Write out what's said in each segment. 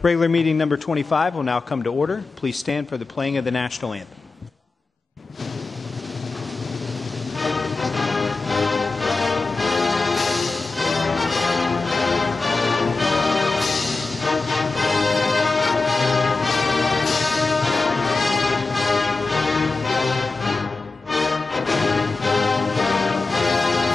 Regular meeting number 25 will now come to order. Please stand for the playing of the national anthem.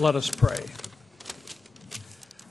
Let us pray.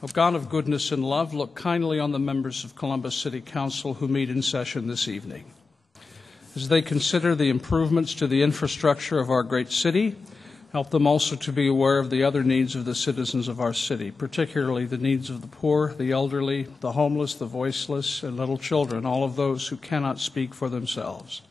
O God of goodness and love, look kindly on the members of Columbus City Council who meet in session this evening. As they consider the improvements to the infrastructure of our great city, help them also to be aware of the other needs of the citizens of our city, particularly the needs of the poor, the elderly, the homeless, the voiceless, and little children, all of those who cannot speak for themselves.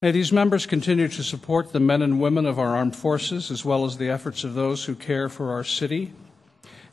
May these members continue to support the men and women of our armed forces, as well as the efforts of those who care for our city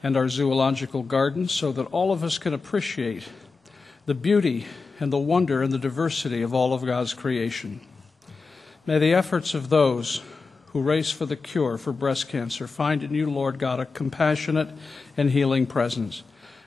and our zoological gardens, so that all of us can appreciate the beauty and the wonder and the diversity of all of God's creation. May the efforts of those who race for the cure for breast cancer find in you, Lord God, a compassionate and healing presence,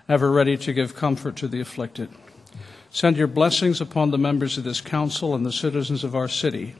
ever ready to give comfort to the afflicted. Send your blessings upon the members of this council and the citizens of our city,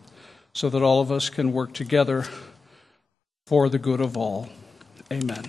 so that all of us can work together for the good of all. Amen.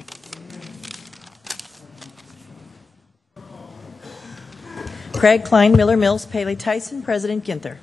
Craig Klein, Miller Mills, Paley Tyson, President Ginther.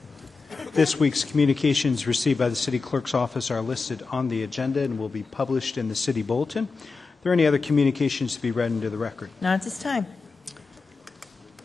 This week's communications received by the city clerk's office are listed on the agenda and will be published in the city bulletin. Are there any other communications to be read into the record? Not at this time.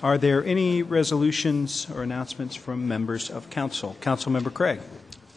Are there any resolutions or announcements from members of council? Councilmember Craig.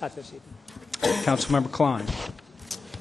Not this evening. Councilmember Klein.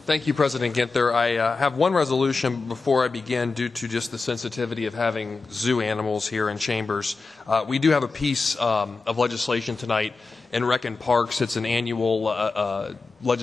Thank you, President Ginther. I uh, have one resolution before I begin due to just the sensitivity of having zoo animals here in chambers. Uh, we do have a piece um, of legislation tonight in Rec and Parks. It's an annual uh, uh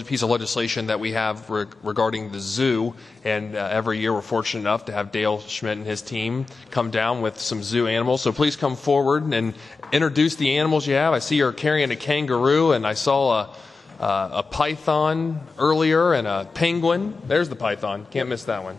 piece of legislation that we have re- regarding the zoo. And uh, every year we're fortunate enough to have Dale Schmidt and his team come down with some zoo animals. So please come forward and introduce the animals you have. I see you're carrying a kangaroo, and I saw a uh, a python earlier and a penguin. There's the python. Can't miss that one.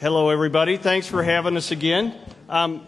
Hello, everybody. Thanks for having us again. Um,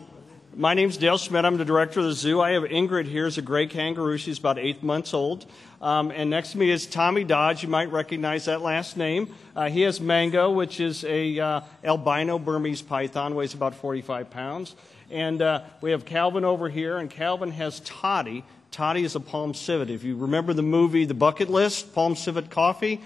my name's Dale Schmidt. I'm the director of the zoo. I have Ingrid here as a gray kangaroo. She's about eight months old. Um, and next to me is Tommy Dodge. You might recognize that last name. Uh, he has Mango, which is a uh, albino Burmese python, weighs about 45 pounds. And uh, we have Calvin over here, and Calvin has Toddy. Toddy is a palm civet. If you remember the movie The Bucket List, palm civet coffee,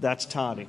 that's Toddy.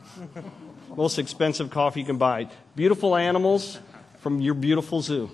Most expensive coffee you can buy. Beautiful animals from your beautiful zoo.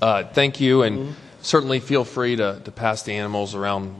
Uh, thank you, and mm-hmm. Certainly feel free to, to pass the animals around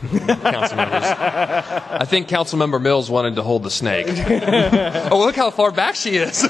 council members. I think Councilmember Mills wanted to hold the snake. oh, look how far back she is. you,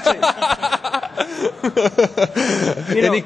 know, he,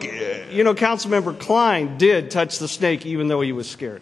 you know, Councilmember Klein did touch the snake even though he was scared.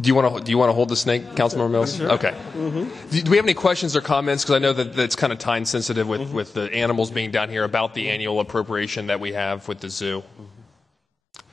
Do you want to do you want to hold the snake, Councilmember Mills? Sure. Okay. Mm-hmm. Do, do, we have any questions or comments? Because I know that it's kind of time sensitive with, mm-hmm. with the animals being down here about the annual appropriation that we have with the zoo.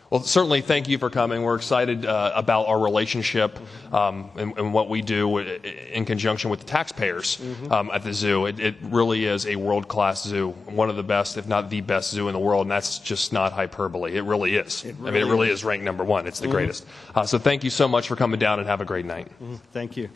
Well, certainly, thank you for coming. We're excited uh, about our relationship um, and, and what we do in conjunction with the taxpayers um, at the zoo. It, it really is a world class zoo, one of the best, if not the best zoo in the world, and that's just not hyperbole. It really is. I mean, it really is ranked number one. It's the greatest. Uh, so, thank you so much for coming down and have a great night. Thank you.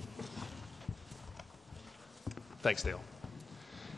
Thanks, Dale.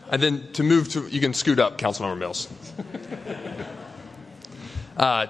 And then to move to, you can scoot up, Councilmember Mills. uh,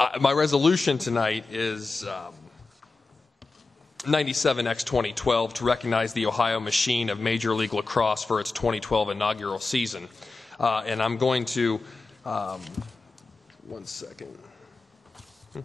uh, my resolution tonight is um, 97X 2012 to recognize the Ohio machine of Major League Lacrosse for its 2012 inaugural season. Uh, and I'm going to, um, one second.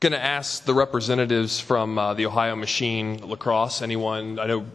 going to ask the representatives from uh, the Ohio Machine Lacrosse. Anyone? I know.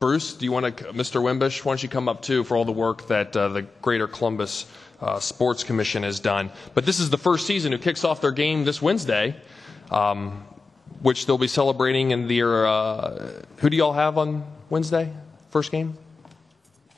Bruce, do you want to, Mr. Wimbish, why don't you come up too for all the work that uh, the Greater Columbus uh, Sports Commission has done. But this is the first season who kicks off their game this Wednesday, um, which they'll be celebrating in their. Uh, who do y'all have on Wednesday? First game?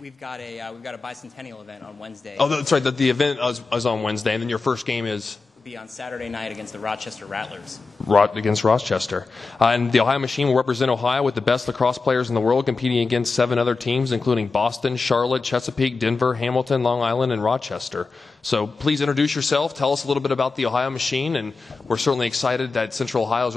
We've got a uh, we've got a bicentennial event on Wednesday. Oh, that's right. The, the event is, is on Wednesday, and then your first game is be on Saturday night against the Rochester Rattlers. Rot against Rochester. Uh, and the Ohio Machine will represent Ohio with the best lacrosse players in the world, competing against seven other teams, including Boston, Charlotte, Chesapeake, Denver, Hamilton, Long Island, and Rochester. So please introduce yourself. Tell us a little bit about the Ohio Machine, and we're certainly excited that Central Ohio is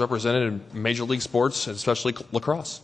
represented in major league sports, especially lacrosse.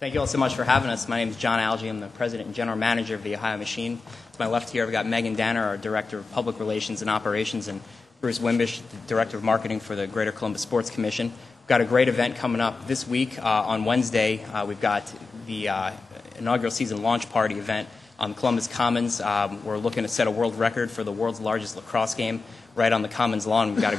Thank you all so much for having us. My name is John Algie. I'm the president and general manager of the Ohio Machine. To my left here, I've got Megan Danner, our director of public relations and operations, and Bruce Wimbish, Director of Marketing for the Greater Columbus Sports Commission. We've got a great event coming up this week. Uh, on Wednesday, uh, we've got the uh, inaugural season launch party event on Columbus Commons. Um, we're looking to set a world record for the world's largest lacrosse game right on the Commons lawn. We've got a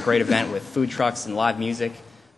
great event with food trucks and live music.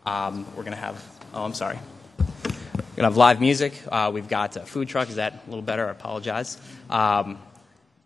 Um, we're going to have, oh, I'm sorry. We're going to have live music. Uh, we've got a food truck. Is that a little better? I apologize. Um,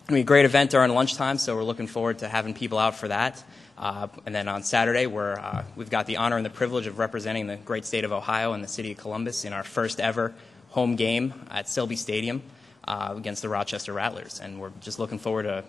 I mean, great event during lunchtime, so we're looking forward to having people out for that. Uh, and then on Saturday, we're, uh, we've got the honor and the privilege of representing the great state of Ohio and the city of Columbus in our first ever home game at Selby Stadium uh, against the Rochester Rattlers. And we're just looking forward to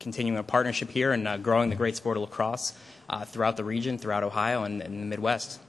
continuing a partnership here and uh, growing the great sport of lacrosse uh, throughout the region, throughout Ohio, and, and the Midwest.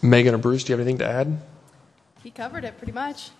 Megan or Bruce, do you have anything to add? He covered it pretty much.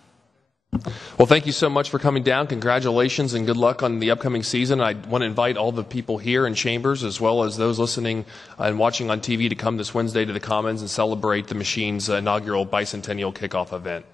Well, thank you so much for coming down. Congratulations and good luck on the upcoming season. I want to invite all the people here in Chambers, as well as those listening and watching on TV, to come this Wednesday to the Commons and celebrate the machine's inaugural bicentennial kickoff event.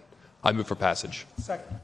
I move for passage. Second.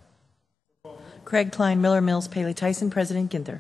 Craig Klein, Miller Mills, Paley Tyson, President Ginther.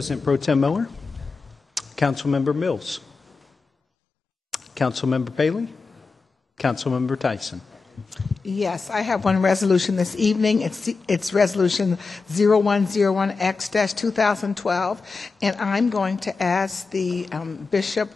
President Pro Tem Miller, Councilmember Mills, Councilmember Paley, Councilmember Tyson. Yes, I have one resolution this evening. It's, it's Resolution 0101X-2012, and I'm going to ask the um, Bishop,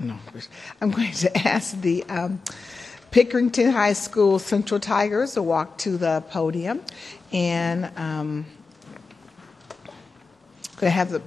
no, I'm going to ask the um, Pickerington High School Central Tigers to walk to the podium, and um, to have the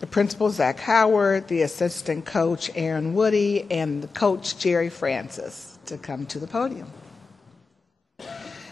the principal, Zach Howard, the assistant coach, Aaron Woody, and the coach, Jerry Francis, to come to the podium.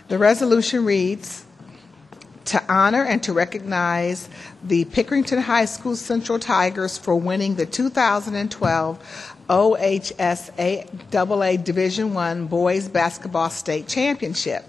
The resolution reads to honor and to recognize the Pickerington High School Central Tigers for winning the 2012 OHSAA Division I Boys Basketball State Championship.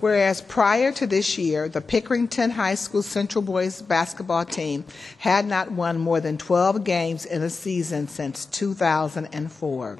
Whereas prior to this year, the Pickerington High School Central Boys basketball team had not won more than 12 games in a season since 2004.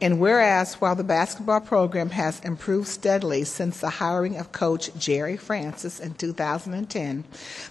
And whereas while the basketball program has improved steadily since the hiring of coach Jerry Francis in 2010,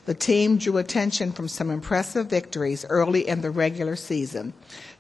the team drew attention from some impressive victories early in the regular season.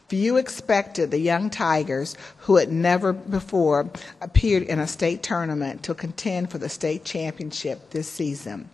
Few expected the young Tigers, who had never before appeared in a state tournament, to contend for the state championship this season.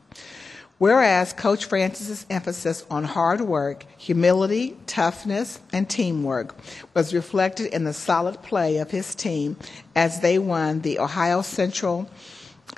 Whereas Coach Francis's emphasis on hard work, humility, toughness, and teamwork was reflected in the solid play of his team as they won the Ohio Central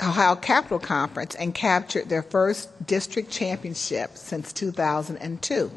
Ohio Capital Conference and captured their first district championship since 2002.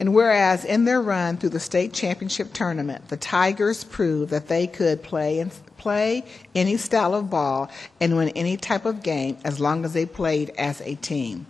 And whereas in their run through the state championship tournament, the Tigers proved that they could play and play any style of ball and win any type of game as long as they played as a team.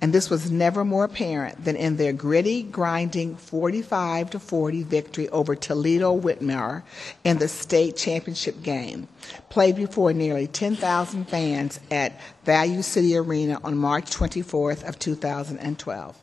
And this was never more apparent than in their gritty, grinding 45 to 40 victory over Toledo Whitmer in the state championship game, played before nearly 10,000 fans at Value City Arena on March 24th of 2012.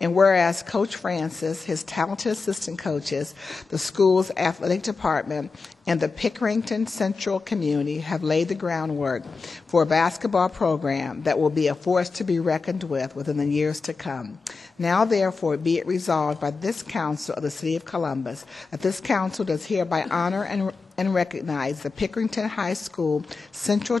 And whereas Coach Francis, his talented assistant coaches, the school's athletic department, and the Pickerington Central community have laid the groundwork for a basketball program that will be a force to be reckoned with within the years to come. Now, therefore, be it resolved by this council of the City of Columbus that this council does hereby honor and and recognize the Pickerington High School Central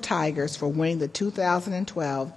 Tigers for winning the 2012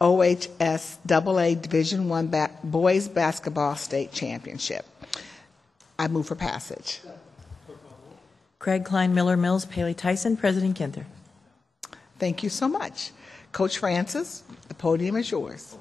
OHS AA Division One ba- Boys Basketball State Championship. I move for passage. Craig Klein Miller Mills Paley Tyson, President Ginther. Thank you so much. Coach Francis, the podium is yours.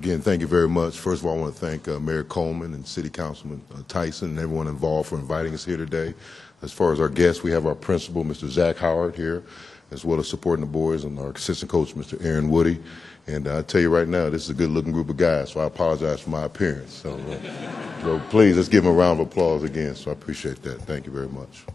Again, thank you very much. First of all, I want to thank uh, Mayor Coleman and City Councilman uh, Tyson and everyone involved for inviting us here today. As far as our guests, we have our principal, Mr. Zach Howard, here, as well as supporting the boys, and our assistant coach, Mr. Aaron Woody. And uh, I tell you right now, this is a good-looking group of guys, so I apologize for my appearance. So, uh, so please, let's give them a round of applause again. So I appreciate that. Thank you very much.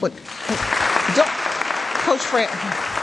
But, Coach Francis.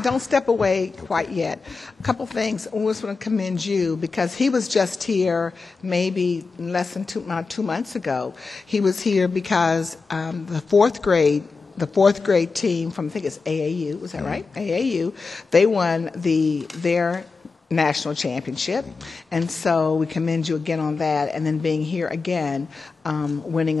Don't step away quite yet. A couple things. I just want to commend you because he was just here maybe less than two, uh, two months ago. He was here because um, the fourth grade. The fourth grade team from I think it's AAU, was that right? AAU, they won the their national championship. And so we commend you again on that, and then being here again, um, winning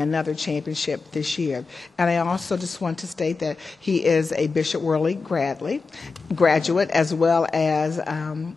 another championship this year. And I also just want to state that he is a Bishop Worley Gradley graduate, as well as um,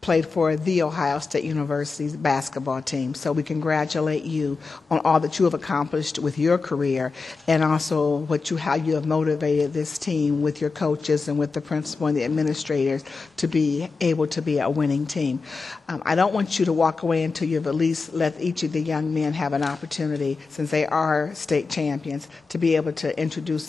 played for the Ohio State University's basketball team. So we congratulate you on all that you have accomplished with your career and also what you how you have motivated this team with your coaches and with the principal and the administrators to be able to be a winning team. Um, I don't want you to walk away until you've at least let each of the young men have an opportunity, since they are state champions, to be able to introduce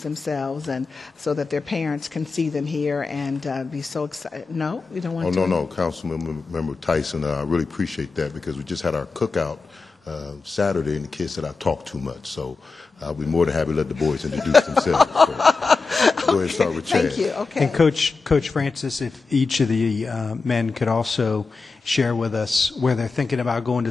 themselves and so that their parents can see them here and uh, be so excited. No, you don't want Oh, to. no, no, Councilman Member Tyson, uh, I really appreciate that because we just had our cookout uh, Saturday and the kids said I talk too much. So I'll be more than happy to let the boys introduce themselves. So, go ahead and start with Chad. Thank you. Okay. And Coach, Coach Francis, if each of the uh, men could also share with us where they're thinking about going to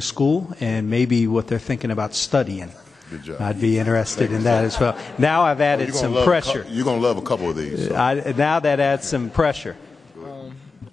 school and maybe what they're thinking about studying. Good job. I'd be interested in that as well. Now I've Oh, added you're some love a cou- pressure. You're going to love a couple of these. so. I, now that adds some pressure.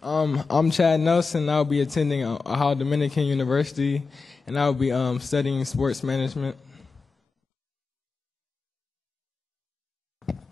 Um, I'm Chad Nelson. I'll be attending uh, Ohio Dominican University, and I'll be um, studying sports management.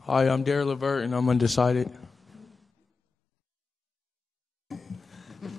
Hi, I'm Derek Levert, and I'm undecided.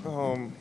Um,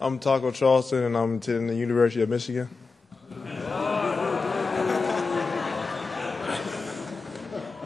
I'm Taco Charlton, and I'm attending the University of Michigan.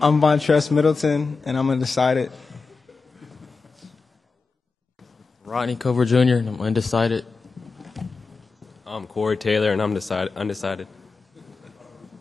I'm Von Tress Middleton, and I'm undecided. Rodney Cover Jr., and I'm undecided. I'm Corey Taylor, and I'm decided, undecided.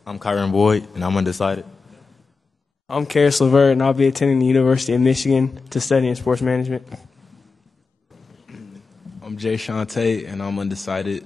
I'm Kyron Boyd, and I'm undecided. I'm Caris LeVert, and I'll be attending the University of Michigan to study in sports management. I'm Jay Shante, and I'm undecided.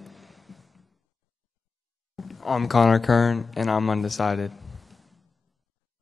I'm Connor Kern, and I'm undecided.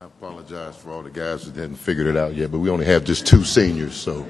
I apologize for all the guys that hadn't figured it out yet, but we only have just two seniors, so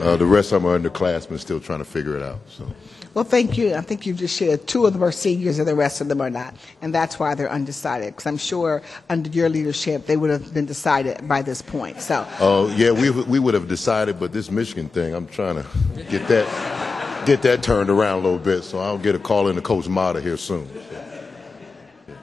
uh, the rest of them are underclassmen still trying to figure it out. So. Well, thank you. I think you just shared two of them are seniors and the rest of them are not. And that's why they're undecided. Because I'm sure under your leadership, they would have been decided by this point. So, Oh yeah, we we would have decided, but this Michigan thing, I'm trying to get that get that turned around a little bit. So I'll get a call in to Coach Mata here soon. So, yeah.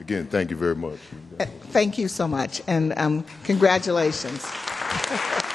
Again, thank you very much. uh, thank you so much. And um, congratulations.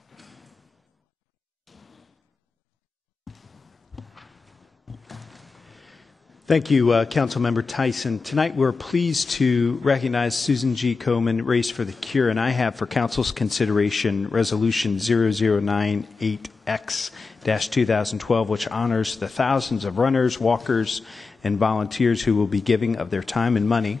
Thank you, uh, Councilmember Tyson. Tonight, we're pleased to recognize Susan G. Komen, Race for the Cure, and I have for council's consideration Resolution 0098X-2012, which honors the thousands of runners, walkers, and volunteers who will be giving of their time and money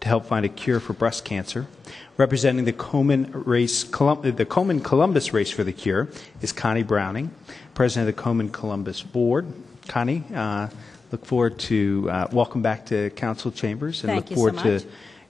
to help find a cure for breast cancer. Representing the Komen race, Colum- the Komen Columbus Race for the Cure is Connie Browning, President of the Komen Columbus Board. Connie, uh, look forward to uh, welcome back to council chambers, and Thank look you so forward much. to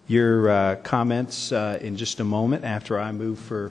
your uh, comments uh, in just a moment after I move for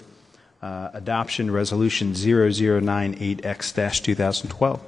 uh, adoption resolution 0098X-2012.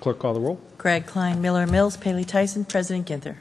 Clerk, call the roll. Craig Klein, Miller Mills, Paley Tyson, President Ginther.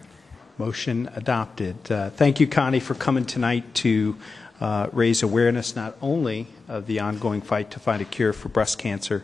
Motion adopted. Uh, Thank you, Connie, for coming tonight to uh, raise awareness not only of the ongoing fight to find a cure for breast cancer,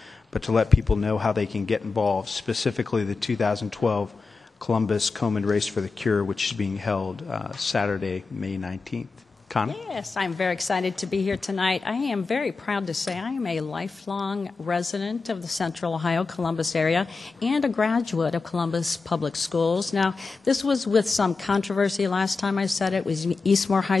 but to let people know how they can get involved, specifically the 2012 Columbus Komen Race for the Cure, which is being held uh, Saturday, May 19th. Connie? Yes, I'm very excited to be here tonight. I am very proud to say I am a lifelong resident of the Central Ohio Columbus area and a graduate of Columbus Public Schools. Now, this was with some controversy last time I said it. It was Eastmoor High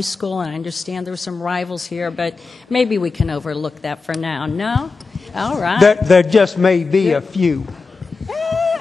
School, and I understand there were some rivals here, but maybe we can overlook that for now. No? All right. There, there just may be a few.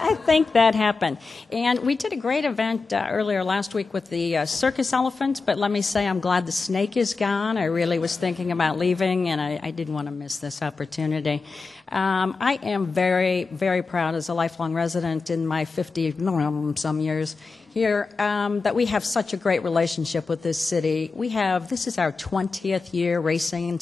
I think that happened. And we did a great event uh, earlier last week with the uh, circus elephants, but let me say I'm glad the snake is gone. I really was thinking about leaving, and I, I didn't want to miss this opportunity. Um, I am very, very proud as a lifelong resident in my 50 mm, some years here um, that we have such a great relationship with this city. We have, this is our 20th year racing in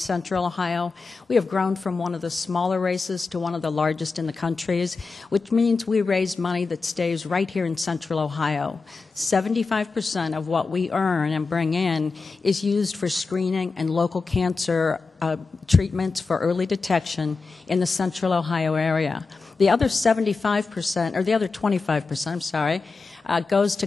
Central Ohio. We have grown from one of the smaller races to one of the largest in the countries, which means we raise money that stays right here in Central Ohio. 75% of what we earn and bring in is used for screening and local cancer uh, treatments for early detection in the Central Ohio area. The other 75%, or the other 25%, I'm sorry, uh, goes to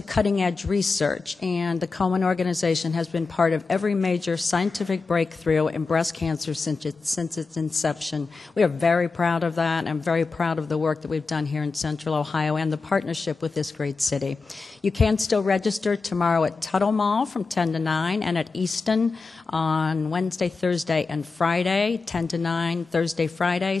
cutting edge research. And the Komen organization has been part of every major scientific breakthrough in breast cancer since, it, since its inception. We are very proud of that. and very proud of the work that we've done here in Central Ohio and the partnership with this great city. You can still register tomorrow at Tuttle Mall from 10 to 9 and at Easton on Wednesday, Thursday, and Friday, 10 to 9, Thursday, Friday,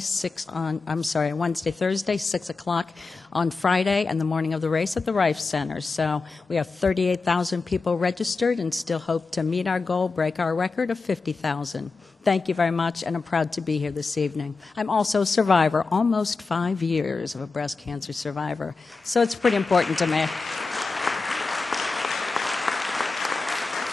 6 on, I'm sorry, Wednesday, Thursday, 6 o'clock on Friday, and the morning of the race at the Rife Center. So we have 38,000 people registered and still hope to meet our goal, break our record of 50,000. Thank you very much, and I'm proud to be here this evening. I'm also a survivor, almost five years of a breast cancer survivor, so it's pretty important to me.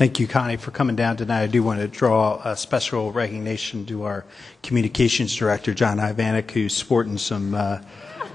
Thank you, Connie, for coming down tonight. I do want to draw a special recognition to our communications director, John Ivanek, who's sporting some uh,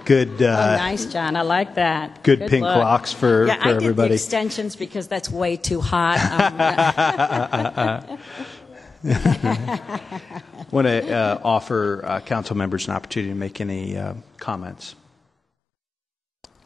good, oh, uh, nice, John. I like that. good pink look. locks for- yeah, for I did everybody. the extensions because that's way too hot. Um, want to uh, offer uh, council members an opportunity to make any uh, comments.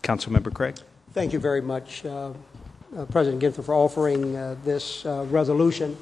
Councilmember Craig. Thank you very much, uh, uh, President Ginther, for offering uh, this uh, resolution.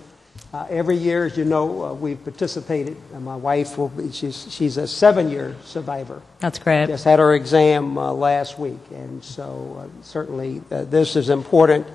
Uh, every year, as you know, uh, we've participated. And my wife will be, she's, she's a seven-year survivor. That's great. Just had her exam uh, last week, and so uh, certainly uh, this is important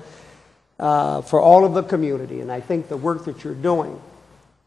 uh, for all of the community. And I think the work that you're doing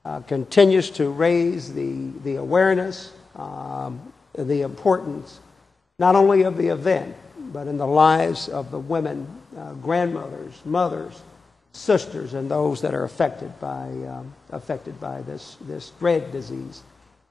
uh, continues to raise the, the awareness, um, the importance, not only of the event, but in the lives of the women, uh, grandmothers, mothers, sisters, and those that are affected by, um, affected by this, this dread disease.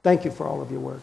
Thank you for all of your work.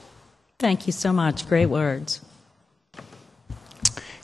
Thank you so much. Great words.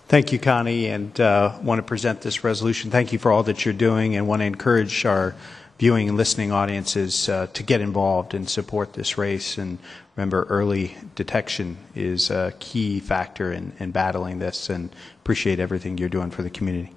Thank you, Connie, and uh, want to present this resolution. Thank you for all that you're doing, and want to encourage our viewing and listening audiences uh, to get involved and support this race. And remember, early detection is a key factor in, in battling this, and appreciate everything you're doing for the community.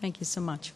Thank you so much.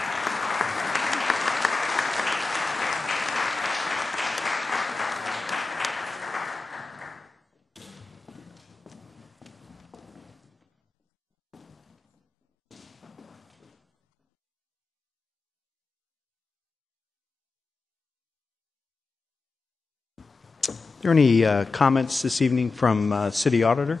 There any uh, comments this evening from uh, City Auditor?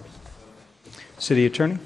City Attorney?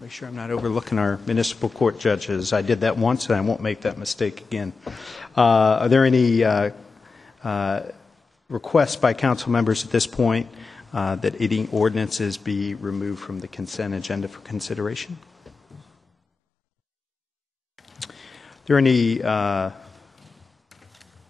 Make sure I'm not overlooking our municipal court judges. I did that once, and I won't make that mistake again. Uh, Are there any uh, uh, requests by council members at this point uh, that any ordinances be removed from the consent agenda for consideration? Are there any,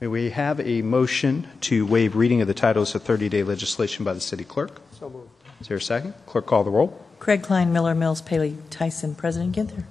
may we have a motion to waive reading of the titles of 30-day legislation by the city clerk? So moved. Is there a second? Clerk call the roll. Craig Klein, Miller, Mills, Paley, Tyson, President Ginther.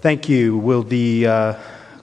Thank you. Will the uh,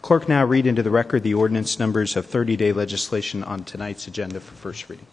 clerk now read into the record the ordinance numbers of 30-day legislation on tonight's agenda for first reading?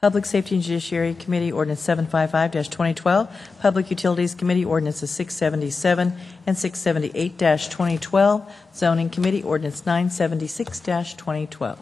Public Safety and Judiciary Committee, Ordinance 755-2012. Public Utilities Committee, Ordinances 677 and 678-2012. Zoning Committee, Ordinance 976-2012.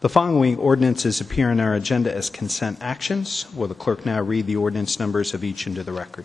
The following ordinances appear on our agenda as consent actions. Will the clerk now read the ordinance numbers of each into the record?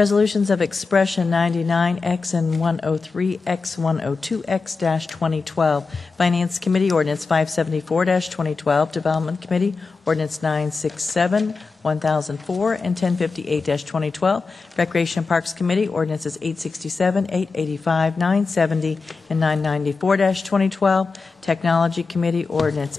Resolutions of Expression 99X and 103X, 102X-2012. Finance Committee, Ordinance 574-2012. Development Committee, Ordinance 967, 1004, and 1058-2012. Recreation Parks Committee, Ordinances 867, 885, 970, and 994-2012. Technology Committee, Ordinance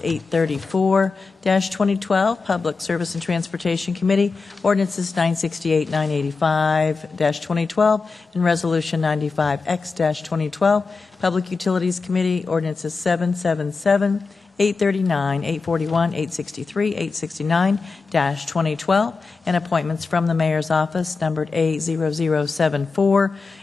834-2012. Public Service and Transportation Committee, Ordinances 968, 985-2012, and Resolution 95X-2012. Public Utilities Committee, Ordinances 777, 839, 841, 863, 869-2012, and appointments from the Mayor's Office numbered A0074,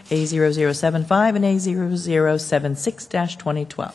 A0075, and A0076-2012.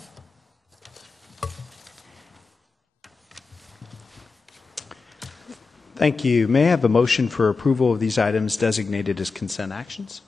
Thank you. May I have a motion for approval of these items designated as consent actions?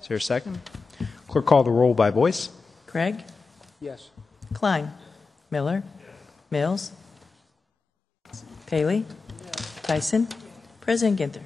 Is there a second? Clerk call the roll by voice. Craig? Yes. Klein? Miller? Mills? Paley? Tyson? President Ginther.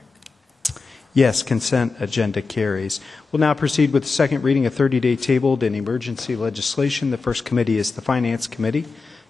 Yes, consent agenda carries. We'll now proceed with the second reading of 30-day tabled and emergency legislation. The first committee is the Finance Committee.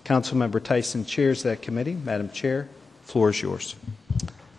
Councilmember Tyson chairs that committee. Madam Chair, floor is yours.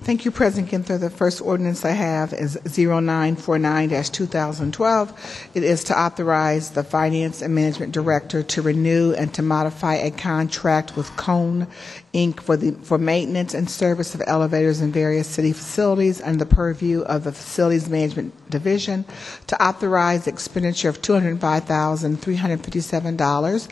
Thank you, President Ginther. The first ordinance I have is 0949-2012. It is to authorize the Finance and Management Director to renew and to modify a contract with Kone Inc. for the, for maintenance and service of elevators in various city facilities under the purview of the Facilities Management Division, to authorize expenditure of $205,357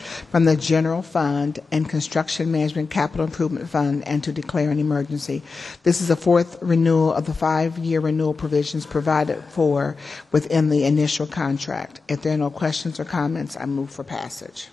from the General Fund and Construction Management Capital Improvement Fund, and to declare an emergency. This is the fourth renewal of the five-year renewal provisions provided for within the initial contract. If there are no questions or comments, I move for passage.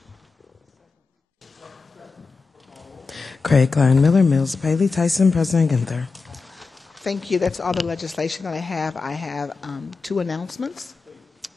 Craig Klein, Miller Mills, Paley Tyson, President Ginther. Thank you. That's all the legislation that I have. I have um, two announcements.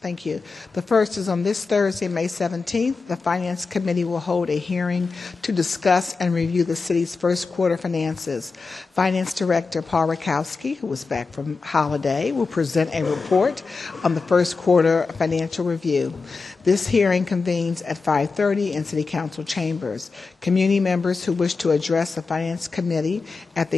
Thank you. The first is on this Thursday, May 17th, the Finance Committee will hold a hearing to discuss and review the city's first quarter finances. Finance Director Paul Rakosky, who was back from holiday, will present a report on the first quarter financial review. This hearing convenes at 5:30 in City Council chambers. Community members who wish to address the Finance Committee at the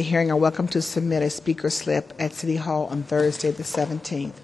hearing are welcome to submit a speaker slip at City Hall on Thursday, the 17th.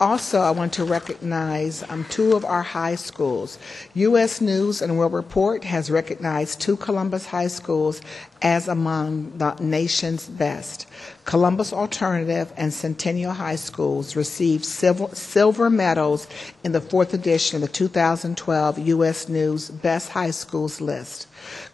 Also, I want to recognize um, two of our high schools. U.S. News and World Report has recognized two Columbus high schools as among the nation's best. Columbus Alternative and Centennial High Schools received silver, silver medals in the fourth edition of the 2012 U.S. News Best High Schools list.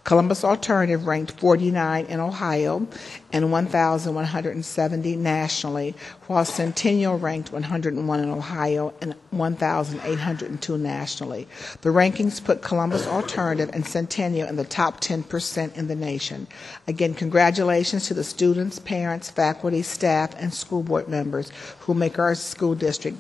Columbus Alternative ranked 49 in Ohio and 1,170 nationally, while Centennial ranked 101 in Ohio and 1,802 nationally. The rankings put Columbus Alternative and Centennial in the top 10% in the nation. Again, congratulations to the students, parents, faculty, staff, and school board members who make our school district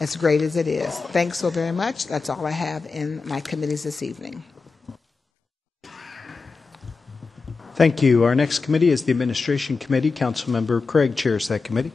as great as it is. Thanks so very much. That's all I have in my committees this evening. Thank you. Our next committee is the Administration Committee. Councilmember Craig chairs that committee.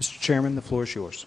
Mr. Chairman, the floor is yours.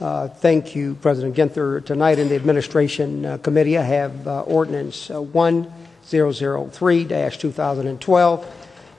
Uh, Thank you, President Ginther. Tonight in the Administration uh, Committee, I have uh, Ordinance uh, 1 003-2012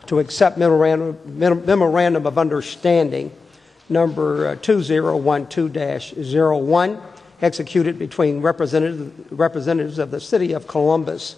to accept memorandum memorandum of understanding number uh, 2012-01 executed between representatives of the City of Columbus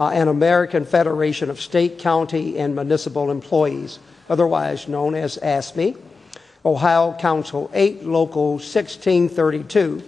uh, and American Federation of State, County, and Municipal Employees, otherwise known as AFSCME, Ohio Council 8, Local 1632,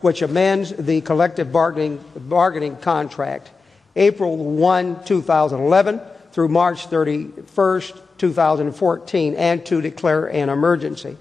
which amends the collective bargaining, bargaining contract April 1, 2011 through March 31, 2014, and to declare an emergency.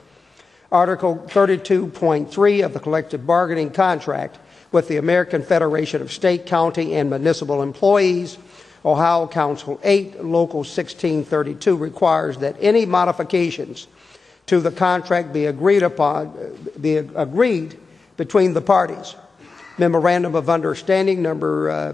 Article 32.3 of the collective bargaining contract with the American Federation of State, County, and Municipal Employees, Ohio Council 8, Local 1632, requires that any modifications to the contract be agreed upon, be agreed between the parties. Memorandum of Understanding number uh,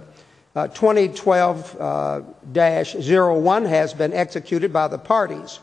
uh, 2012-01 uh, has been executed by the parties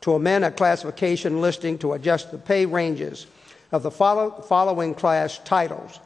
to amend a classification listing to adjust the pay ranges of the follow, following class titles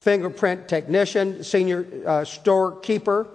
fingerprint technician, senior uh, storekeeper,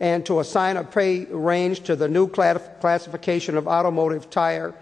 and to assign a pay range to the new classification of automotive tire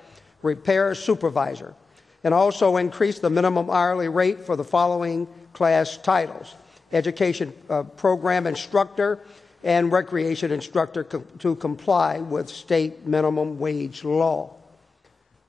repair supervisor, and also increase the minimum hourly rate for the following class titles education uh, program instructor and recreation instructor co- to comply with state minimum wage law.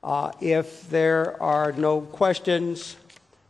Uh, if there are no questions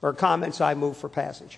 or comments, I move for passage.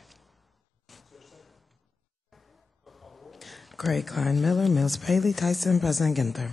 Craig Klein Miller, Mills Paley, Tyson, President Ginther.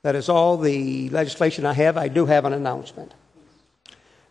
That is all the legislation I have. I do have an announcement.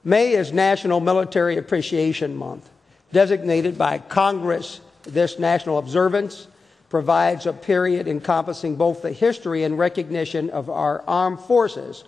May is National Military Appreciation Month. Designated by Congress, this national observance provides a period encompassing both the history and recognition of our armed forces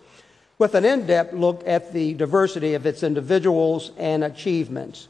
with an in depth look at the diversity of its individuals and achievements.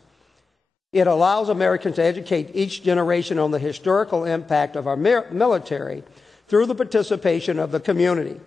It allows Americans to educate each generation on the historical impact of our military through the participation of the community,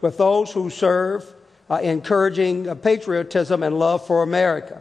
with those who serve, uh, encouraging uh, patriotism and love for America.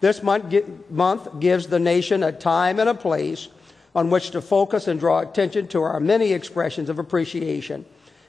This month, month gives the nation a time and a place on which to focus and draw attention to our many expressions of appreciation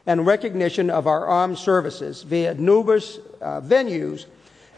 and recognition of our armed services via numerous uh, venues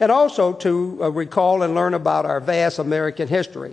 and also to uh, recall and learn about our vast American history.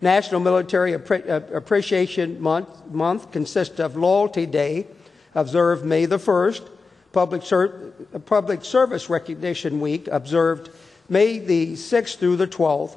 National Military Appre- uh, Appreciation Month, Month consists of Loyalty Day, observed May the 1st, Public, Ser- Public Service Recognition Week, observed May the 6th through the 12th,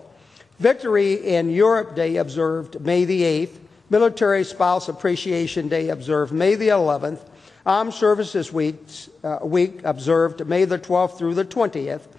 Victory in Europe Day, observed May the 8th, Military Spouse Appreciation Day, observed May the 11th, Armed Services Week, uh, week observed May the 12th through the 20th, uh,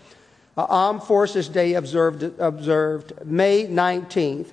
Armed Forces Day observed, observed May 19th,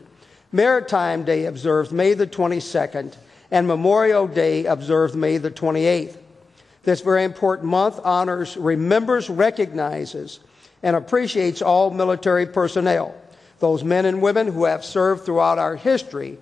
Maritime Day observed May the 22nd, and Memorial Day observed May the 28th. This very important month honors, remembers, recognizes, and appreciates all military personnel, those men and women who have served throughout our history,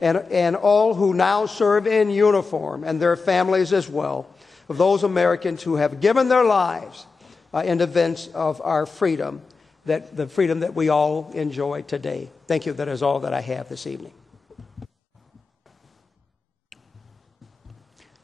and, and all who now serve in uniform, and their families as well, of those Americans who have given their lives uh, in defense of our freedom, that the freedom that we all enjoy today. Thank you. That is all that I have this evening.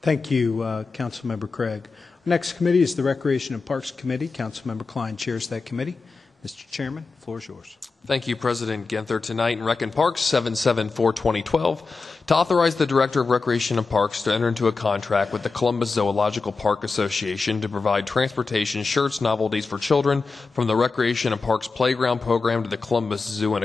Thank you, uh, Councilmember Craig. Next committee is the Recreation and Parks Committee. Councilmember Klein chairs that committee. Mr. Chairman, the floor is yours. Thank you, President Ginther. Tonight in Rec and Parks, 774-2012, to authorize the Director of Recreation and Parks to enter into a contract with the Columbus Zoological Park Association to provide transportation, shirts, novelties for children from the Recreation and Parks Playground Program to the Columbus Zoo and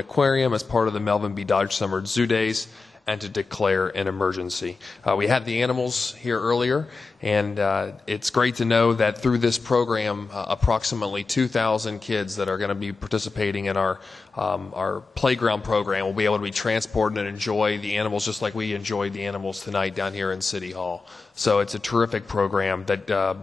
Aquarium as part of the Melvin B. Dodge Summer Zoo Days and to declare an emergency. Uh, we had the animals here earlier, and uh, it's great to know that through this program, uh, approximately 2,000 kids that are going to be participating in our um, our playground program will be able to be transported and enjoy the animals just like we enjoyed the animals tonight down here in City Hall. So it's a terrific program that uh,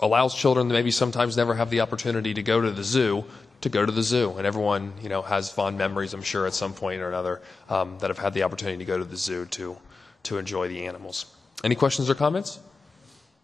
allows children that maybe sometimes never have the opportunity to go to the zoo to go to the zoo. And everyone, you know, has fond memories, I'm sure, at some point or another, um, that have had the opportunity to go to the zoo to, to enjoy the animals. Any questions or comments?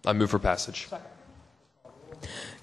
I move for passage.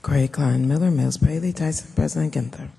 Craig Klein Miller, Mills Paley, Tyson, President Ginther.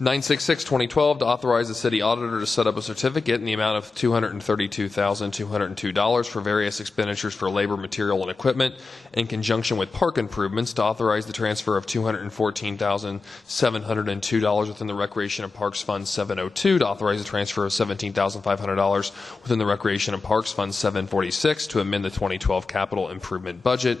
966-2012 to authorize the city auditor to set up a certificate in the amount of $232,202 for various expenditures for labor, material, and equipment in conjunction with park improvements to authorize the transfer of $214,702 within the Recreation and Parks Fund 702 to authorize the transfer of $17,500 within the Recreation and Parks Fund 746 to amend the 2012 capital improvement budget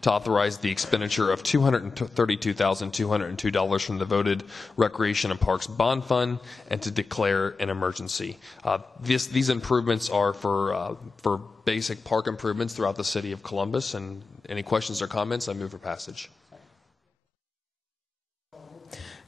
to authorize the expenditure of $232,202 from the voted Recreation and Parks Bond Fund and to declare an emergency. Uh, this, these improvements are for, uh, for basic park improvements throughout the city of Columbus. And any questions or comments, I move for passage.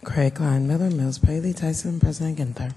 Craig Klein Miller, Mills Paley Tyson, President Ginther.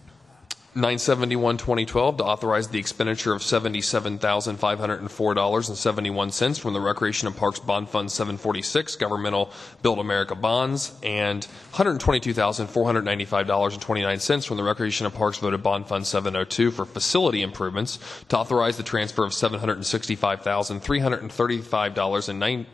971-2012 to authorize the expenditure of $77,504.71 from the Recreation and Parks Bond Fund 746 Governmental Build America Bonds and $122,495.29 from the Recreation and Parks Voted Bond Fund 702 for facility improvements to authorize the transfer of $765,335.09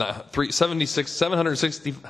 three, 76, 760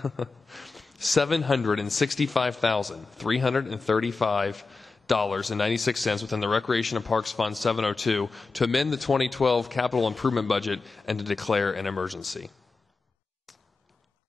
$765,335.96 cents within the Recreation and Parks Fund 702 to amend the 2012 capital improvement budget and to declare an emergency.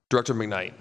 Director McKnight,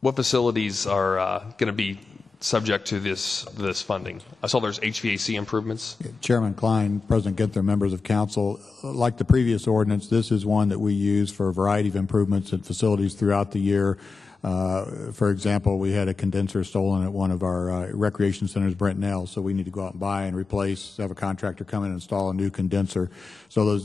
what facilities are uh, going to be subject to this this funding? I saw there's HVAC improvements. Chairman Klein, President Ginther, members of council, like the previous ordinance, this is one that we use for a variety of improvements at facilities throughout the year. Uh, for example, we had a condenser stolen at one of our uh, recreation centers, Brentnell, so we need to go out and buy and replace, have a contractor come in and install a new condenser. So those,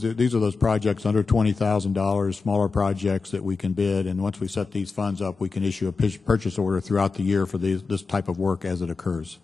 these are those projects under $20,000, smaller projects that we can bid, and once we set these funds up, we can issue a purchase order throughout the year for these, this type of work as it occurs.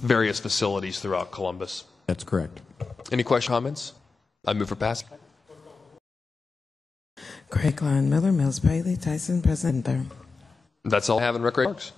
Various facilities throughout Columbus. That's correct. Any questions, comments? I move for passage. Craig Klein Miller, Mills Paley Tyson, President Ginther. That's all I have in Recreation Parks.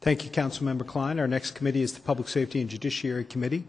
Thank you, Councilmember Klein. Our next committee is the Public Safety and Judiciary Committee.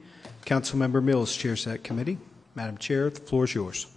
Councilmember Mills chairs that committee. Madam Chair, the floor is yours.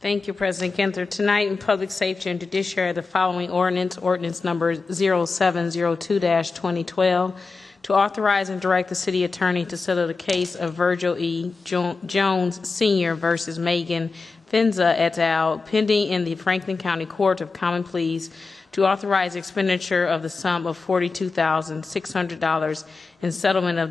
Thank you, President Ginther. Tonight in Public Safety and Judiciary, the following ordinance, ordinance number 0702-2012, to authorize and direct the city attorney to settle the case of Virgil E. Jo- Jones Sr. versus Megan Finza et al., pending in the Franklin County Court of Common Pleas, to authorize expenditure of the sum of $42,600 in settlement of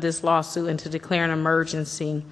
this lawsuit and to declare an emergency.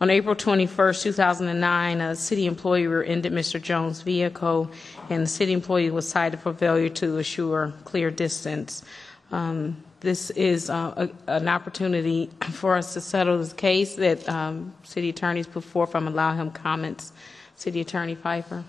On April 21, 2009, a city employee rear-ended Mr. Jones' vehicle, and the city employee was cited for failure to assure clear distance. Um, this is uh, a, an opportunity for us to settle this case that um, city attorneys put forth. I'm allow him comments. City Attorney Pfeiffer.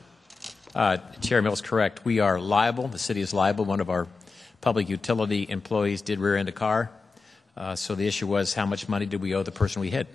Uh, Chair Mills, correct. We are liable. The city is liable. One of our public utility employees did rear-end a car. Uh, so the issue was how much money did we owe the person we hit?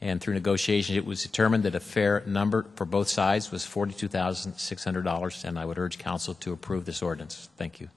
And through negotiations, it was determined that a fair number for both sides was $42,600, and I would urge council to approve this ordinance. Thank you.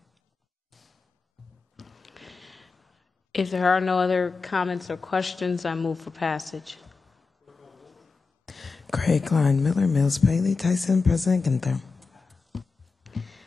If there are no other comments or questions, I move for passage. Craig Klein Miller, Mills Paley Tyson, President Ginther.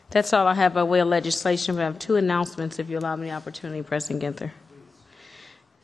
That's all I have by way of legislation, but I have two announcements if you allow me the opportunity, President Ginther.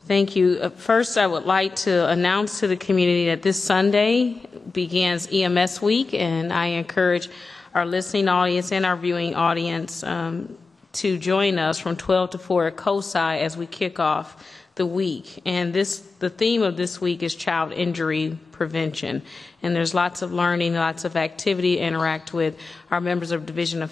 Thank you. Uh, First, I would like to announce to the community that this Sunday begins EMS Week, and I encourage our listening audience and our viewing audience um, to join us from 12 to 4 at COSI as we kick off the week. And this, the theme of this week is child injury prevention. And there's lots of learning, lots of activity, interact with our members of Division of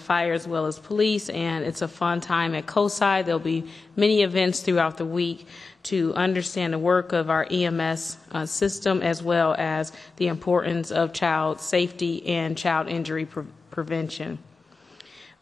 Fire as well as police. And it's a fun time at COSI. There'll be many events throughout the week to understand the work of our EMS uh, system as well as the importance of child safety and child injury pre- prevention.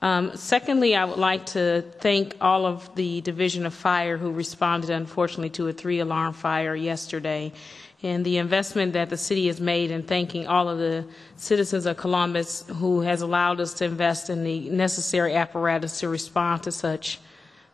Um, secondly, I would like to thank all of the Division of Fire who responded, unfortunately, to a three alarm fire yesterday. And the investment that the city has made in thanking all of the citizens of Columbus who has allowed us to invest in the necessary apparatus to respond to such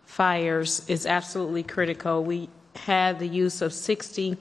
fires is absolutely critical. We had the use of 60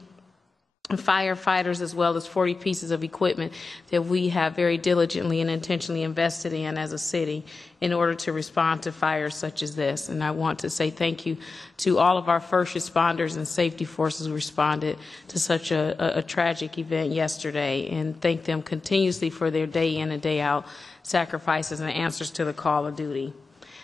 firefighters as well as 40 pieces of equipment that we have very diligently and intentionally invested in as a city in order to respond to fires such as this. And I want to say thank you to all of our first responders and safety forces who responded to such a, a, a tragic event yesterday and thank them continuously for their day in and day out sacrifices and answers to the call of duty.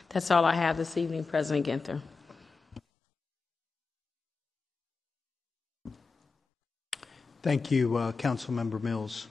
That's all I have this evening, President Ginther. Thank you, uh, Councilmember Mills.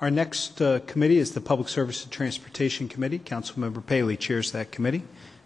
Our next uh, committee is the Public Service and Transportation Committee. Councilmember Paley chairs that committee.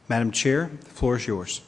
Madam Chair, the floor is yours.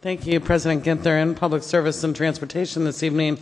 Thank you, President Ginther. In Public Service and Transportation this evening,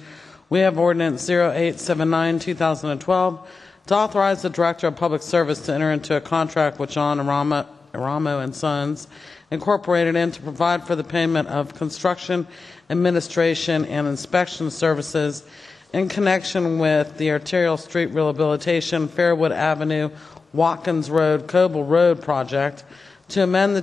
we have Ordinance 0879 2012 to authorize the Director of Public Service to enter into a contract with John Eramo, Eramo and Sons Incorporated and to provide for the payment of construction, administration, and inspection services in connection with the arterial street rehabilitation, Fairwood Avenue, Watkins Road, Koebel Road project to amend the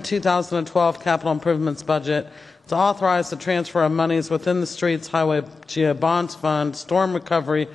2012 capital improvements budget to authorize the transfer of monies within the Streets Highway Geo Bonds Fund, Storm Recovery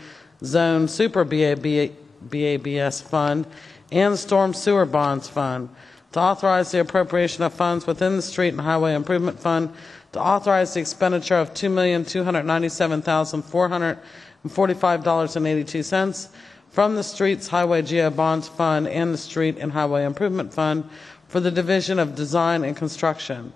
Zone Super BAB, BABS Fund, and Storm Sewer Bonds Fund, to authorize the appropriation of funds within the Street and Highway Improvement Fund, to authorize the expenditure of $2,297,445.82 from the Streets Highway Geo Bonds Fund and the Street and Highway Improvement Fund for the Division of Design and Construction.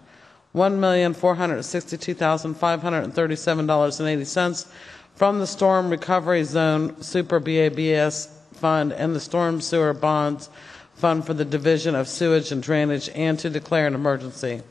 $1,462,537.80 from the Storm Recovery Zone Super BABS Fund and the Storm Sewer Bonds Fund for the Division of Sewage and Drainage and to declare an emergency.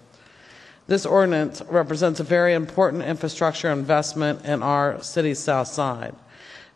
This ordinance represents a very important infrastructure investment in our city's south side.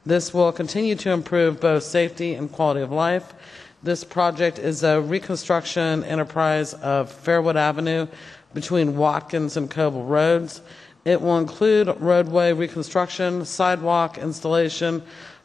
This will continue to improve both safety and quality of life. This project is a reconstruction enterprise of Fairwood Avenue between Watkins and Koebel Roads. It will include roadway reconstruction, sidewalk installation,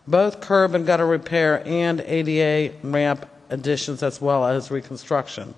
both curb and gutter repair, and ADA ramp additions as well as reconstruction.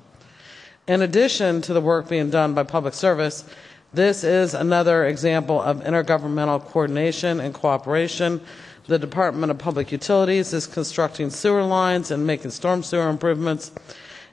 In addition to the work being done by public service, this is another example of intergovernmental coordination and cooperation. The Department of Public Utilities is constructing sewer lines and making storm sewer improvements.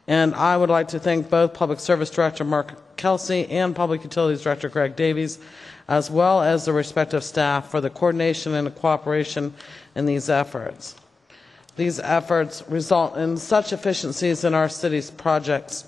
And I would like to thank both Public Service Director Mark Kelsey and Public Utilities Director Greg Davies, as well as the respective staff for the coordination and the cooperation in these efforts. These efforts result in such efficiencies in our city's projects.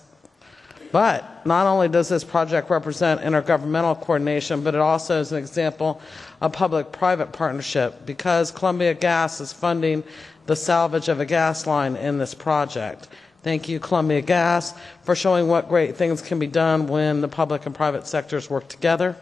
But not only does this project represent intergovernmental coordination, but it also is an example of public private partnership because Columbia Gas is funding the salvage of a gas line in this project. Thank you, Columbia Gas, for showing what great things can be done when the public and private sectors work together.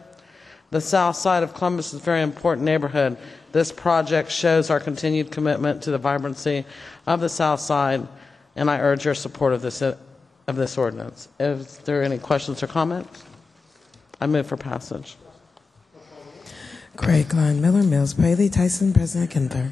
The south side of Columbus is a very important neighborhood. This project shows our continued commitment to the vibrancy of the south side, and I urge your support of this of this ordinance. Is there any questions or comments? I move for passage. Craig Klein, Miller Mills, Paley, Tyson, President Ginther.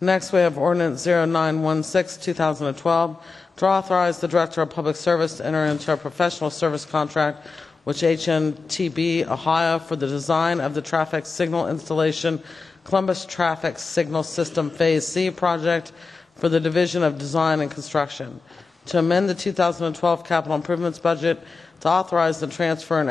Next, we have ordinance 0916, 2012, to authorize the Director of Public Service to enter into a professional service contract with HNTB Ohio for the design of the traffic signal installation Columbus Traffic Signal System Phase C project for the Division of Design and Construction to amend the 2012 capital improvements budget to authorize the transfer and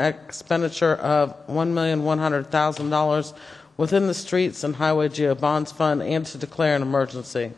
expenditure of $1,100,000 within the Streets and Highway Geo Bonds Fund and to declare an emergency.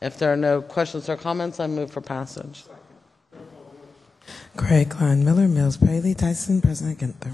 If there are no questions or comments, I move for passage. Craig Klein, Miller Mills, Paley, Tyson, President Ginther.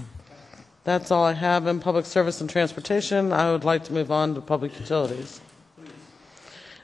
That's all I have in public service and transportation. I would like to move on to public utilities.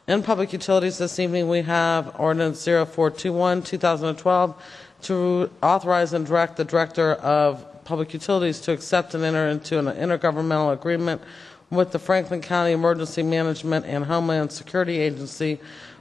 In public utilities this evening, we have ordinance 0421, 2012, to authorize and direct the Director of Public Utilities to accept and enter into an intergovernmental agreement with the Franklin County Emergency Management and Homeland Security Agency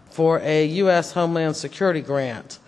for a U.S. Homeland Security grant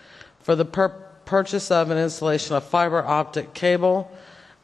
for the pur- purchase of and installation of fiber optic cable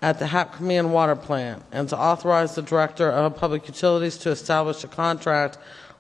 at the Hap Cremean Water Plant, and to authorize the Director of Public Utilities to establish a contract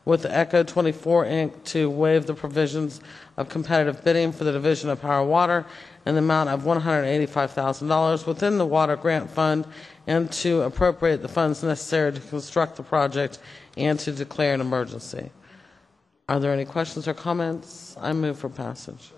with Echo 24 Inc. to waive the provisions of competitive bidding for the division of power water in the amount of $185,000 within the water grant fund and to appropriate the funds necessary to construct the project and to declare an emergency. Are there any questions or comments? I move for passage.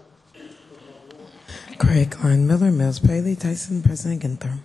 Craig Klein Miller, Mills Paley, Tyson, President Ginther.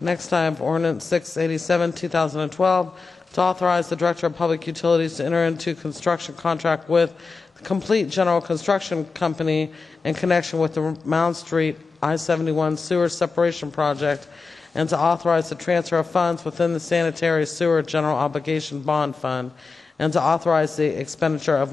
Next, I have ordinance 687, 2012, to authorize the Director of Public Utilities to enter into construction contract with the Complete General Construction Company in connection with the Mound Street I-71 Sewer Separation Project, and to authorize the transfer of funds within the Sanitary Sewer General Obligation Bond Fund, and to authorize the expenditure of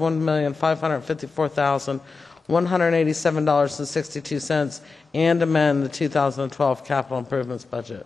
$1,554,187.62 and amend the 2012 capital improvements budget.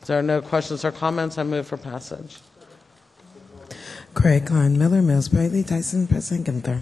If there are no questions or comments, I move for passage. Craig Klein Miller, Mills Paley, Tyson, President Ginther.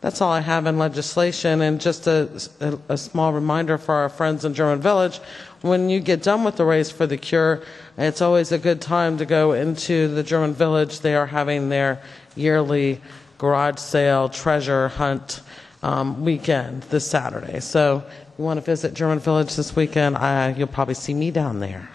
That's all I have in legislation. And just a, a, a small reminder for our friends in German Village when you get done with the Race for the Cure, it's always a good time to go into the German Village. They are having their yearly garage sale treasure hunt um, weekend this Saturday. So if you want to visit German Village this weekend, I, you'll probably see me down there.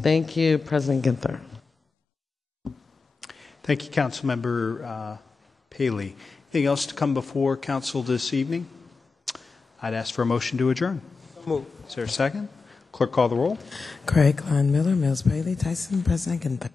Thank you, President Ginther. Thank you, Councilmember uh, Paley. Anything else to come before council this evening? I'd ask for a motion to adjourn. Move. Is there a second? Clerk call the roll. Craig Klein Miller, Mills Paley, Tyson, President Ginther.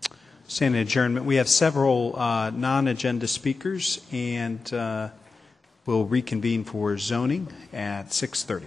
Standing adjournment. We have several uh, non-agenda speakers, and uh, we'll reconvene for zoning at 6:30.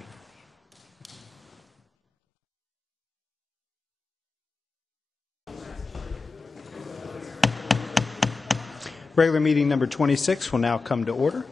Regular meeting number 26 will now come to order.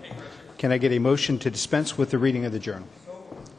Can I get a motion to dispense with the reading of the journal?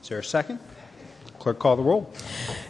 Is there a second? Clerk call the roll.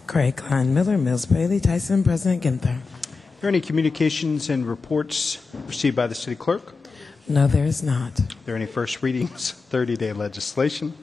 Craig Klein Miller, Mills Paley, Tyson, President Ginther. Are there any communications and reports received by the city clerk? No, there is not. Are there any first readings, 30-day legislation?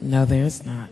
No, there is not.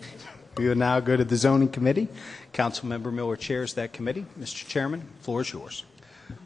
We will now go to the zoning committee. Councilmember Miller chairs that committee. Mr. Chairman, floor is yours.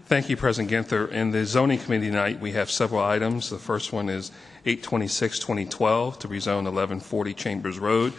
Thank you, President Ginther. In the zoning committee tonight, we have several items. The first one is 826-2012 to rezone 1140 Chambers Road,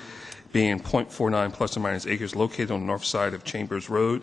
being .49 plus or minus acres located on the north side of Chambers Road,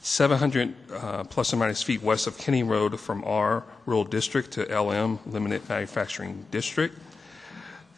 700 uh, plus or minus feet west of Kenny Road from R Rural District to LM Limited Manufacturing District.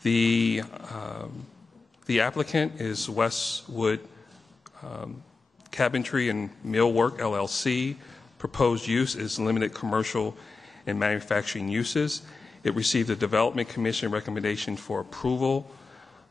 The um, the applicant is Westwood um, Cabinetry and Millwork LLC. Proposed use is limited commercial and manufacturing uses. It received a Development Commission recommendation for approval,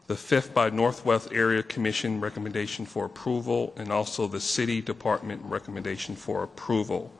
the Fifth by Northwest Area Commission recommendation for approval, and also the City Department recommendation for approval.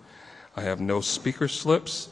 I have no speaker slips.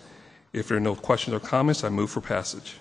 If there are no questions or comments, I move for passage.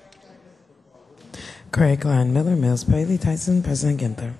Craig Klein Miller, Mills Paley, Tyson, President Ginther.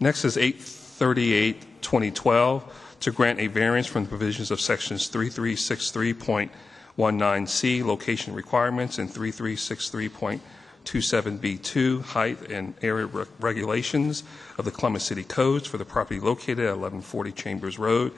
Next is 838 2012 to grant a variance from the provisions of sections 3363.19C, location requirements, and 3363.27B2, height and area re- regulations of the Columbus City Codes for the property located at 1140 Chambers Road,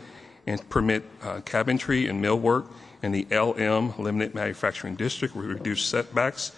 and permit uh, cabinetry and millwork in the LM Limited Manufacturing District with reduced setbacks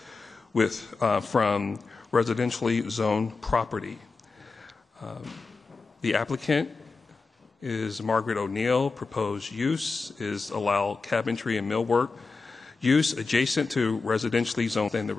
with, uh, from residentially zoned property. Um, The applicant is Margaret O'Neill. Proposed use is allow cabinetry and millwork use adjacent to residentially zoned within the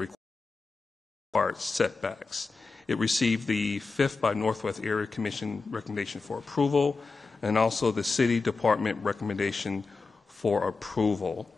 required setbacks. It received the fifth by Northwest Area Commission recommendation for approval and also the City Department recommendation for approval.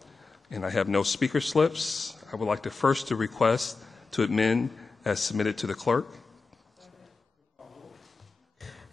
And I have no speaker slips. I would like to first to request to amend as submitted to the clerk.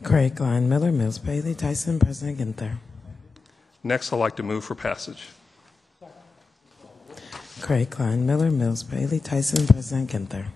Craig Klein Miller, Mills Paley, Tyson, President Ginther. Next, I'd like to move for passage. Craig Klein Miller, Mills Paley, Tyson, President Ginther.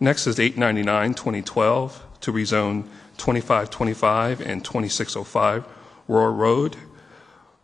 Next is 899, 2012, to rezone 2525 and 2605 Royal Road,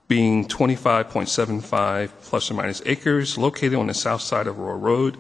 being 25.75 plus or minus acres, located on the south side of Royal Road,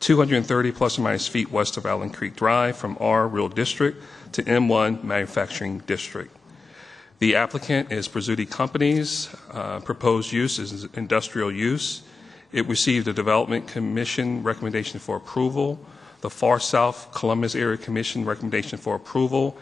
230 plus or minus feet west of Alum Creek Drive from R Real District to M1 Manufacturing District. The applicant is Pizzuti Companies. Uh, proposed use is industrial use. It received a Development Commission recommendation for approval, the Far South Columbus Area Commission recommendation for approval,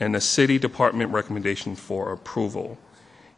and the City Department recommendation for approval.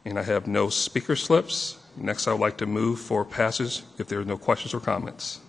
And I have no speaker slips. Next, I would like to move for passage if there are no questions or comments.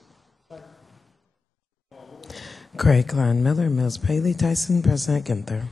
Craig Klein Miller, Mills Paley Tyson, President Ginther.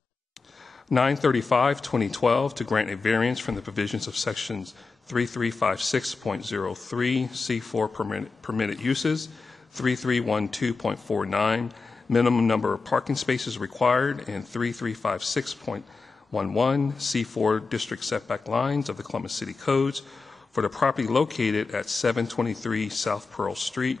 935-2012 to grant a variance from the provisions of sections 3356.03 C4 permitted, permitted uses, 3312.49 minimum number of parking spaces required, and 3356.11 C4 district setback lines of the Columbus City Codes for the property located at 723 South Pearl Street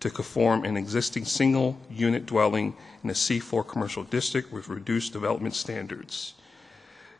to conform an existing single unit dwelling in the C4 commercial district with reduced development standards.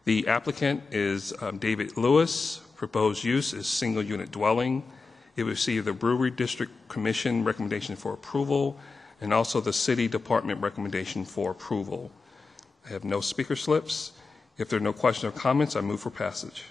The applicant is um, David Lewis. Proposed use is single unit dwelling. It received the Brewery District Commission recommendation for approval and also the City Department recommendation for approval. I have no speaker slips. If there are no questions or comments, I move for passage.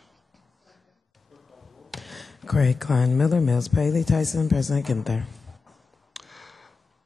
Craig Klein Miller, Mills Paley Tyson, President Ginther.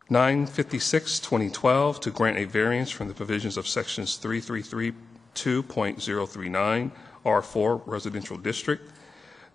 956-2012 to grant a variance from the provisions of sections 3332.039 R4 Residential District,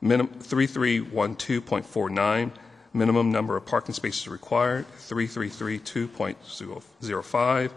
minim- 3312.49 minimum number of parking spaces required, 3332.05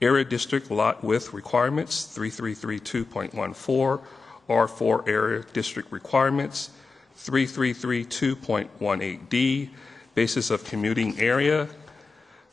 area district lot width requirements, 3332.14 R4 area district requirements, 3332.18D basis of commuting area,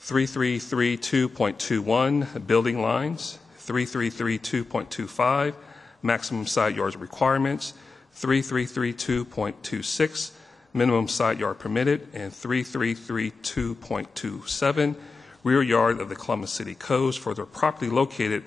3332.21 building lines, 3332.25 maximum side yards requirements, 3332.26 minimum side yard permitted, and 3332.27 rear yard of the Columbus City Codes for the property located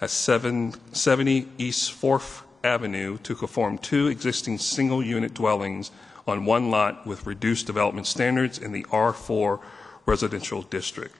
at 770 East 4th Avenue to conform two existing single unit dwellings on one lot with reduced development standards in the R4 residential district.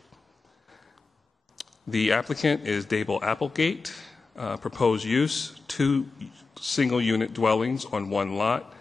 The applicant is Dable Applegate. Uh, proposed use, two single unit dwellings on one lot.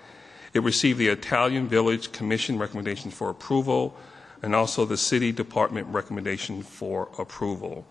It received the Italian Village Commission recommendation for approval and also the City Department recommendation for approval.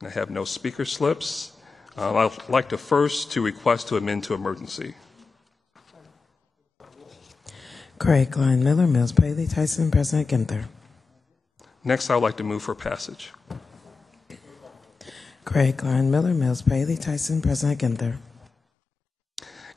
And I have no speaker slips. Uh, I'd like to first to request to amend to emergency. Craig Klein Miller, Mills Paley Tyson, President Ginther. Next, I would like to move for passage. Craig Klein Miller, Mills Paley Tyson, President Ginther.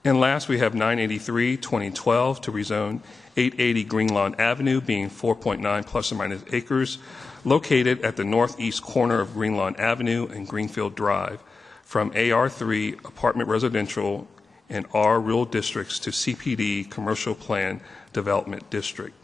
And last, we have 983 2012 to rezone 880 Greenlawn Avenue, being 4.9 plus or minus acres, located at the northeast corner of Greenlawn Avenue and Greenfield Drive, from AR3 apartment residential and R rural districts to CPD commercial plan development district.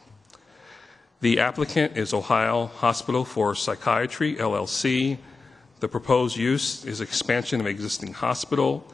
The applicant is Ohio Hospital for Psychiatry, LLC. The proposed use is expansion of existing hospital.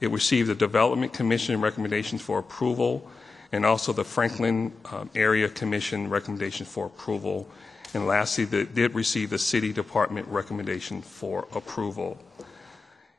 It received the Development Commission recommendation for approval and also the Franklin um, Area Commission recommendation for approval. And lastly, it did receive the City Department recommendation for approval.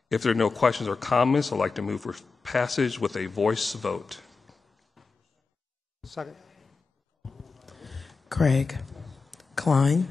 If there are no questions or comments, I'd like to move for passage with a voice vote. Second. Craig Klein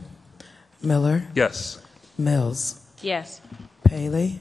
Miller, Yes. Mills, Yes. Paley,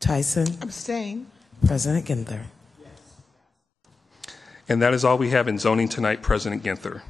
Tyson, Abstain. President Ginther. And that is all we have in zoning tonight, President Ginther.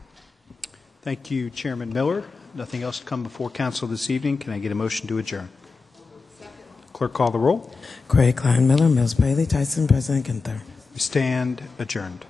Thank you, Chairman Miller. Nothing else to come before council this evening. Can I get a motion to adjourn? Clerk, call the roll. Craig Klein Miller, Mills Paley Tyson, President Ginther. We stand adjourned.